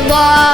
boy.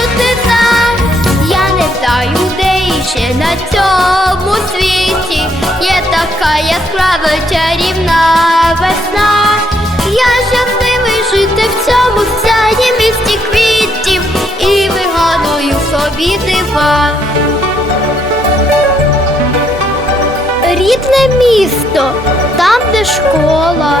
Школа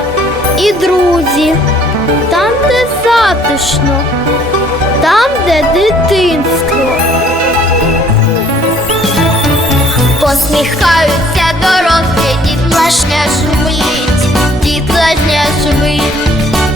і друзі, там, де затишно, там, де дитинство. Посміхаються дорослі, дітлашня шумить, дітлашня шумить,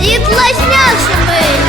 дітлашня шумить,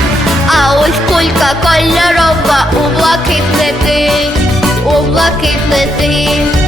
а ось кулька кольорова у блакит летить, у блакит летить,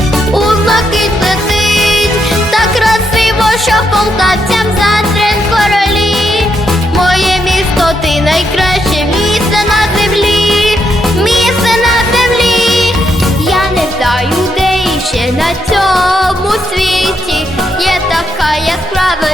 що полтавцям затрен королі. Моє місто, ти найкраще місце на землі, місце на землі. Я не знаю, де іще на цьому світі є така яскрава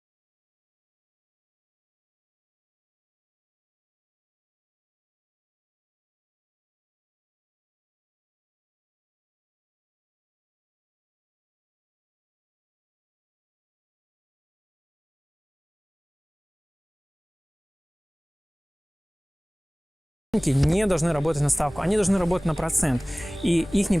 не должны работать на ставку, они должны работать на процент. И их процент